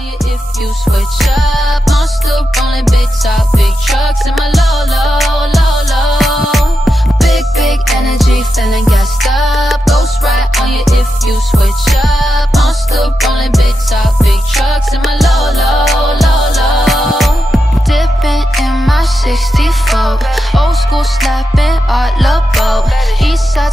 on you if you switch up. Monster rolling big top, big trucks in my low, low, low, low. Big, big energy, feeling gassed up. Ghost right on you if you switch up. Monster rolling big top, big trucks in my low, low, low, low. Dipping in my 64. Old school slapping, art boat. East side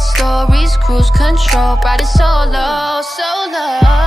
stories, cruise control. Ride it solo, solo.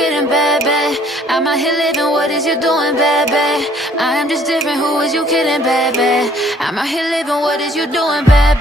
You kidding, baby? I'm out here living, what is you doing, baby? I am just different, who is you kidding, baby? I'm out here living, what is you doing, baby? Big,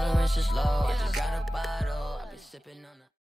tolerance is low. I just got a bottle, I've been sipping on the.